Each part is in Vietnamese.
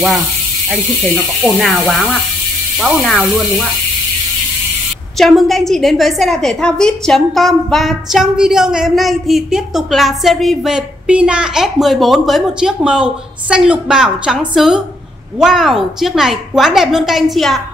Wow, anh chị thấy nó có ồn ào quá không ạ? Quá ồn ào luôn đúng không ạ? Chào mừng các anh chị đến với xe đạp thể thao vip.com Và trong video ngày hôm nay thì tiếp tục là series về Pina F14 với một chiếc màu xanh lục bảo trắng sứ Wow, chiếc này quá đẹp luôn các anh chị ạ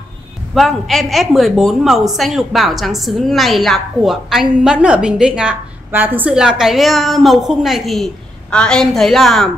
Vâng, em F14 màu xanh lục bảo trắng sứ này là của anh Mẫn ở Bình Định ạ Và thực sự là cái ờ, màu khung này thì à, em thấy là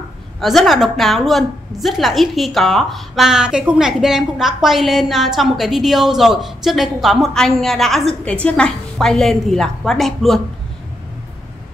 Ờ, rất là độc đáo luôn, rất là ít khi có. Và cái khung này thì bên em cũng đã quay lên à, trong một cái video rồi. Trước đây cũng có một anh à, đã dựng cái chiếc này. Quay lên thì là quá đẹp luôn.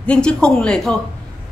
Riêng chiếc khung này thôi.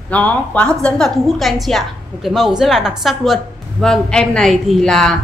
Nó quá hấp dẫn và thu hút các anh chị ạ. Một cái màu rất là đặc sắc luôn. Vâng em này thì là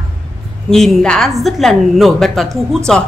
nhìn đã rất là nổi bật và thu hút rồi.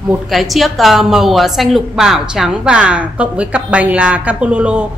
Một cái chiếc ờ, màu ờ, xanh lục bảo trắng và cộng với cặp bành là Campololo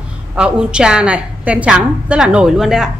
Ultra này. Tem trắng, rất là nổi luôn đấy ạ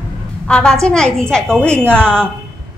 à, và chiếc này thì chạy cấu hình uh,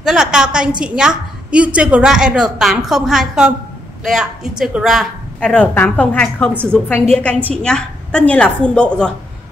rất là cao các anh chị nhá. Integra R8020 đây ạ Integra R8020 sử dụng phanh đĩa các anh chị nhá. Tất nhiên là full độ rồi.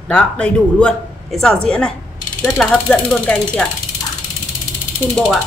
Đó đầy đủ luôn. Cái giỏ dĩa này rất là hấp dẫn luôn các anh chị ạ. Full bộ ạ.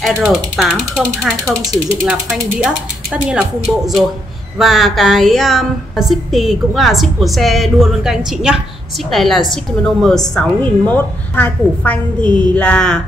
R8020 sử dụng là phanh đĩa. Tất nhiên là full bộ rồi. Và cái um, xích thì cũng là xích của xe đua luôn các anh chị nhá xích này là xích Shimano M6001 hai củ phanh thì là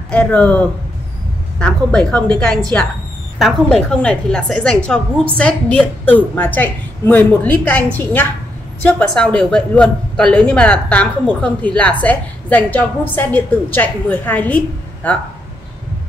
R8070 đấy các anh chị ạ. 8070 này thì là sẽ dành cho group set điện tử mà chạy 11 lít các anh chị nhá. Trước và sau đều vậy luôn. Còn nếu như mà là 8010 thì là sẽ dành cho group set điện tử chạy 12 lít. Đó.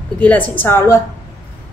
Cực kỳ là xịn sò luôn.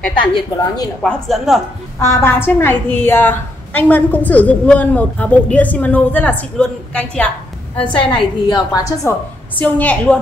Cái tản nhiệt của nó nhìn là quá hấp dẫn rồi. À, và chiếc này thì à, anh Mẫn cũng sử dụng luôn một à, bộ đĩa Shimano rất là xịn luôn các anh chị ạ. Ờ, xe này thì ờ, quá chất rồi. Siêu nhẹ luôn.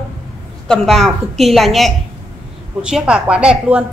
Cầm vào cực kỳ là nhẹ. Một chiếc và quá đẹp luôn.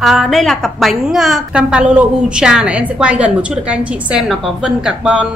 À, đây là cặp bánh ờ, Campalolo Ultra này. Em sẽ quay gần một chút để các anh chị xem nó có vân carbon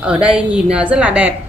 ở đây nhìn rất là đẹp.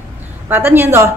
Và tất nhiên rồi.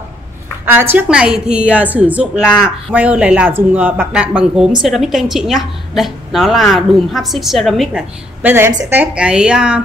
À, chiếc này thì à, sử dụng là wire này là dùng à, bạc đạn bằng gốm ceramic các anh chị nhá. Đây nó là đùm hapsic ceramic này. Bây giờ em sẽ test cái à,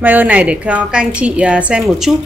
wire này để cho các anh chị à, xem một chút.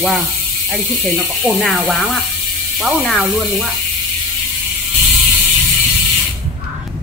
Wow, anh chị thấy nó có ồn ào quá không ạ? Quá ồn ào luôn đúng không ạ?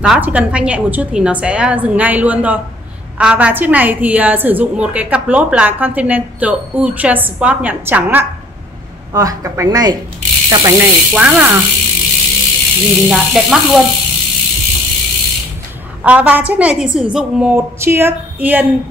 Đó, chỉ cần phanh nhẹ một chút thì nó sẽ à, dừng ngay luôn thôi à, Và chiếc này thì uh, sử dụng một cái cặp lốp là Continental Ultra Sport nhãn trắng ạ Rồi, cặp bánh này Cặp bánh này quá là nhìn là đẹp mắt luôn à, Và chiếc này thì sử dụng một chiếc yên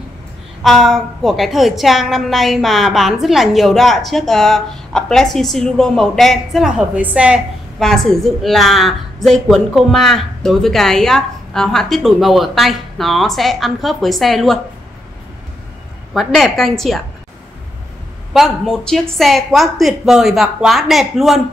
Ờ, của cái thời trang năm nay mà bán rất là nhiều đó ạ. Chiếc ờ, uh, Plexi Siluro màu đen rất là hợp với xe và sử dụng là dây cuốn coma đối với cái uh, họa tiết đổi màu ở tay. Nó sẽ ăn khớp với xe luôn. Quá đẹp các anh chị ạ. Vâng, một chiếc xe quá tuyệt vời và quá đẹp luôn.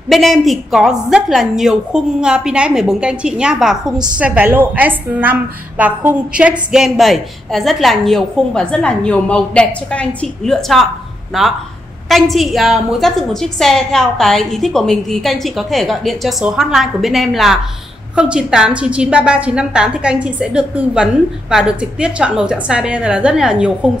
Bên em thì có rất là nhiều khung uh, Pina F14 các anh chị nhá Và khung Cervelo S5 và khung trex Gen 7 ờ, Rất là nhiều khung và rất là nhiều màu đẹp cho các anh chị lựa chọn. Đó. Các anh chị ờ, muốn giáp dựng một chiếc xe theo cái ý thích của mình thì các anh chị có thể gọi điện cho số hotline của bên em là 098 9933 958 thì các anh chị sẽ được tư vấn và được trực tiếp chọn màu chọn size. Bên em là rất là nhiều khung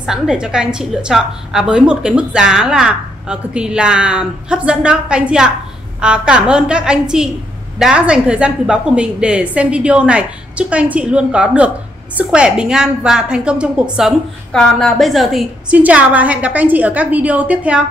sẵn để cho các anh chị lựa chọn. À, với một cái mức giá là à, cực kỳ là hấp dẫn đó các anh chị ạ à, cảm ơn các anh chị đã dành thời gian quý báu của mình để xem video này. Chúc các anh chị luôn có được sức khỏe bình an và thành công trong cuộc sống. Còn à, bây giờ thì xin chào và hẹn gặp các anh chị ở các video tiếp theo.